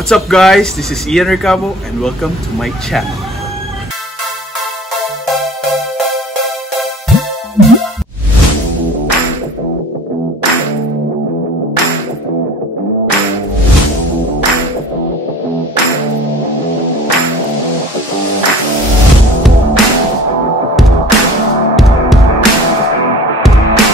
What's up guys? This is Ian Recabo and welcome to my channel.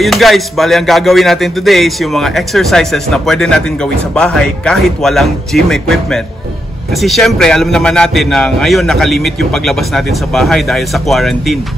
Ayun guys, bali ang gagawin natin today is yung mga exercises na pwede natin gawin sa bahay kahit walang gym equipment. Kasi syempre, alam naman natin na ngayon nakalimit yung paglabas natin sa bahay dahil sa quarantine.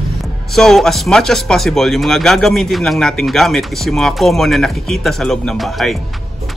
So, as much as possible, yung mga gagamitin lang nating gamit is yung mga common na nakikita sa loob ng bahay.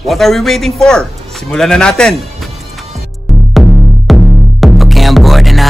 What are we waiting for? Simulan na natin!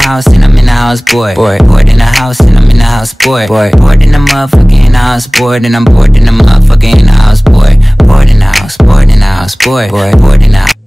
House and I'm in the house, bored. Bored, bored in the house and I'm in the house, bored. Bored, bored in the motherfucking house, bored and I'm bored in the motherfucking house, bored. Bored in the house, bored in the house, bored. Bored, bored in the house.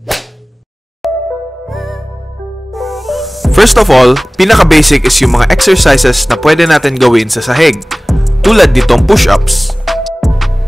First of all, pinaka-basic is yung mga exercises na pwede natin gawin sa sahig, tulad nitong push-ups.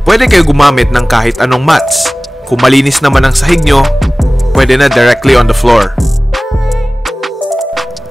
Pwede kayo gumamit ng kahit anong mats. Kung malinis naman ang sahig nyo, pwede na directly on the floor.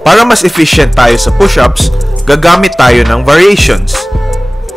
Para mas efficient tayo sa push-ups, gagamit tayo ng variations.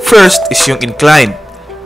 First is yung incline.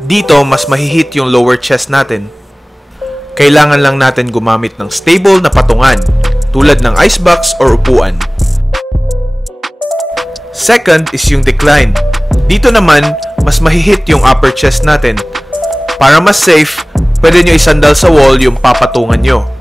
Dito, mas mahihit yung lower chest natin. Kailangan lang natin gumamit ng stable na patungan, tulad ng icebox or upuan. Second is yung decline. Dito naman, mas mahihit yung upper chest natin. Para mas safe, pwede nyo isandal sa wall yung papatungan nyo.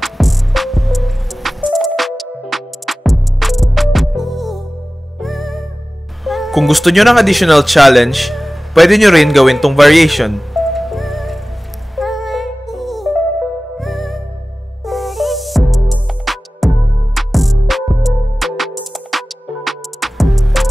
Kung gusto nyo ng additional challenge, pwede nyo rin gawin tong variation.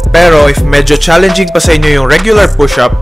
Pero if medyo challenging pa sa inyo yung regular push-up,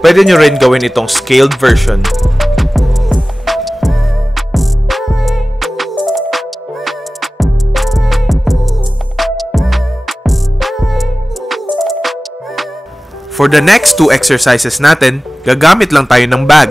pwede nyo rin gawin itong scaled version. For the next two exercises natin, gagamit lang tayo ng bag.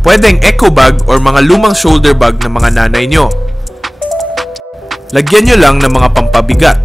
Pwedeng echo bag or mga lumang shoulder bag ng mga nanay nyo. Lagyan nyo lang ng mga pampabigat.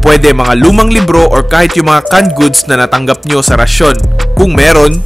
Pwede mga lumang libro or kahit yung mga canned goods na natanggap nyo sa rasyon. Kung meron,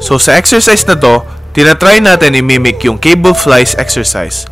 So sa exercise na to, tinatry natin i-mimic yung cable flies exercise.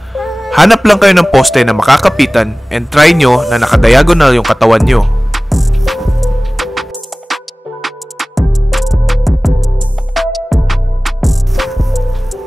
Hanap lang kayo ng poste na makakapitan and try nyo na nakadiagonal yung katawan nyo.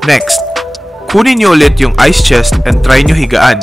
Next, kunin nyo ulit yung ice chest and try nyo higaan.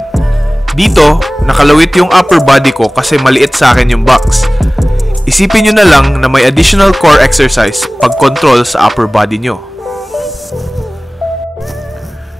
Dito, nakalawit yung upper body ko kasi maliit sa akin yung box. Isipin nyo na lang na may additional core exercise pag control sa upper body nyo.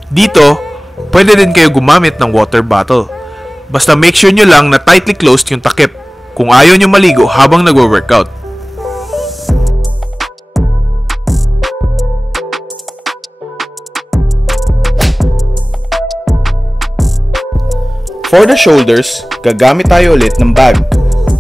Dito, pwede din kayo gumamit ng water bottle. Basta make sure nyo lang na tightly closed yung takip kung ayaw nyo maligo habang nagwo-workout. For the shoulders, gagamit tayo ulit ng bag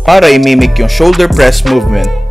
para i-mimic yung shoulder press movement.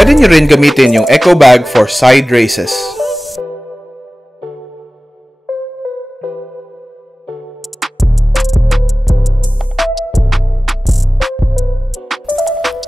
Pwede nyo rin gamitin yung echo bag for side races.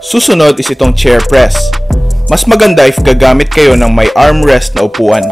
Susunod is itong chair press. Mas maganda if gagamit kayo ng may armrest na upuan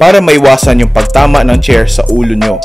para maiwasan yung pagtama ng chair sa ulo nyo.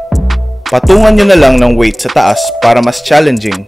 Patungan nyo na lang ng weight sa taas para mas challenging.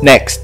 Next,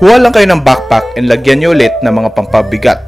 kuha lang kayo ng backpack and lagyan nyo ulit ng mga pampabigat.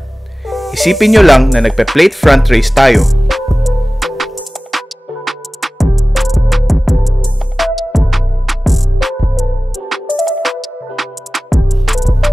Isipin nyo lang na nagpe-plate front race tayo.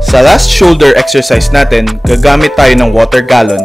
Sa last shoulder exercise natin, gagamit tayo ng water gallon.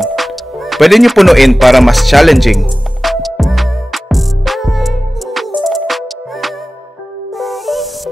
Pwede nyo punuin para mas challenging.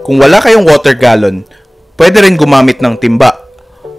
Kung wala kayong water gallon, pwede rin gumamit ng timba.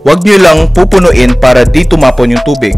Huwag nyo lang pupunuin para di tumapon yung tubig.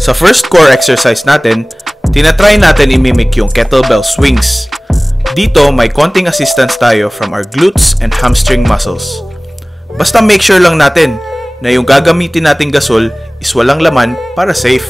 Sa first core exercise natin, tinatry natin imimik yung kettlebell swings. Dito, may konting assistance tayo from our glutes and hamstring muscles. Basta make sure lang natin na yung gagamitin nating gasol is walang laman para safe.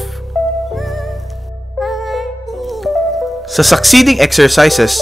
Sa succeeding exercises,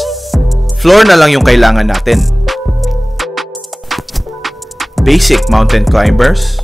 floor na lang yung kailangan natin. Basic mountain climbers,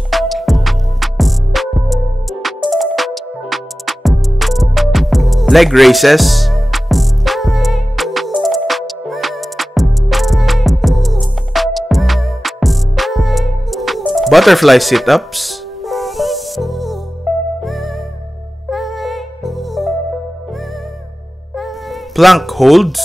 leg raises, butterfly sit-ups, plank holds,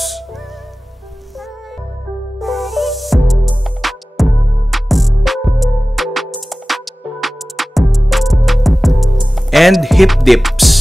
and hip dips.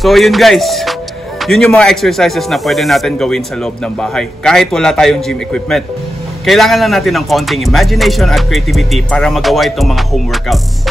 So yun guys, yun yung mga exercises na pwede natin gawin sa loob ng bahay kahit wala tayong gym equipment. Kailangan lang natin ng konting imagination at creativity para magawa itong mga home workouts.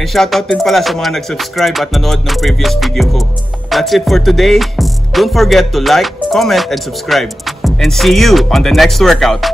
And shoutout din pala sa mga nag-subscribe at nanood ng previous video ko. That's it for today. Don't forget to like, comment, and subscribe. And see you on the next workout.